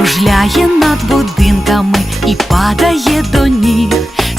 літає над будинками і падає до ніг,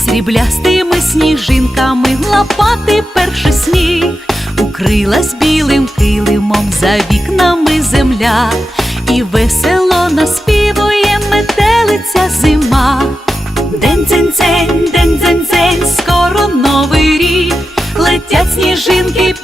сріблястими сніжинками лапати перший сніг, укрилась білим килимом за вікнами земля, і весело наспівує метелиця зима. День дзень дзень, день дзень дзень, скоро новий рік. Летять сніжинки,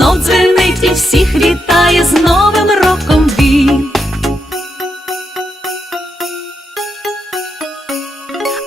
Знов дзвенить і всіх вітає з Новим роком він.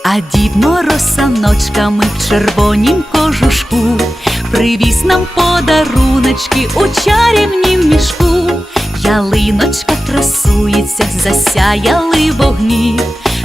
А дід Мороз саночками в червонім кожушку Привіз нам подаруночки у чарівнім мішку. Ялиночка красується, засяяли вогні.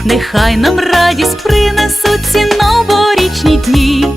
Нехай нам радість принесуть ці новорічні дні.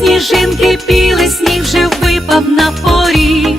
Сніжинки, білий сніг вже випав на поріг.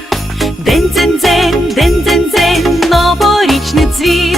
День дзень дзень, день дзень дзень, новорічний цвіт.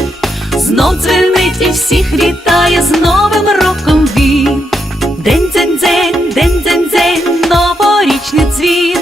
Знов дзвенить і всіх вітає з Новим роком він. День дзень дзень, день дзень дзень, новорічний цвіт.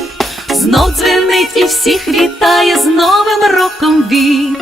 Знов дзвенить і всіх вітає з Новим роком він.